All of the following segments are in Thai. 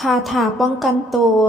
คาถาป้องกันตัว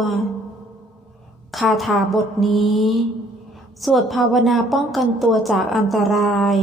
คาถาบทนี้ สวดภาวนาป้องกันตัวจากอันตราย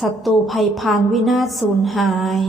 ศัตรูภัยพานวินาศสูญหาย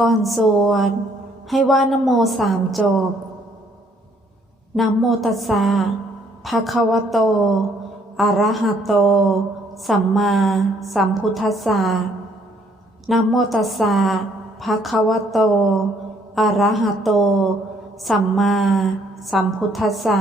ก่อนสวด ให้ว่านโมสามจบนโมตัสสะภะคะวะโต อะระหะโต สัมมาสัมพุทธัสสะนโมตัสสะภะคะวะโต อะระหะโต สัมมาสัมพุทธัสสะ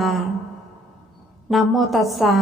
นะโมตัสสะ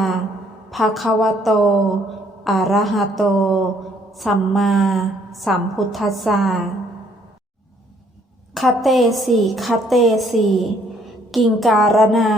ภะคะวะโต อะระหะโต สัมมาสัมพุทธัสสะคาเตสีคาเตสีกิงการนา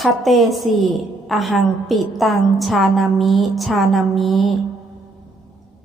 คาเตสีอหังปิตังชานามิ ชานามิ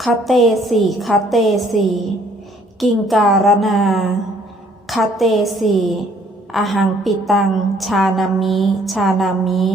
คาเตสีคาเตสีกิงการนา คาเตสีอหังปิตัง ชานามิ ชานามิ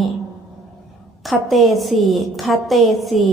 คาเตสีคาเตสี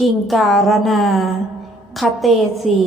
กิงการนาคาเตสี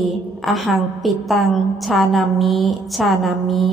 อหังปิตัง ชานามิ ชานามิ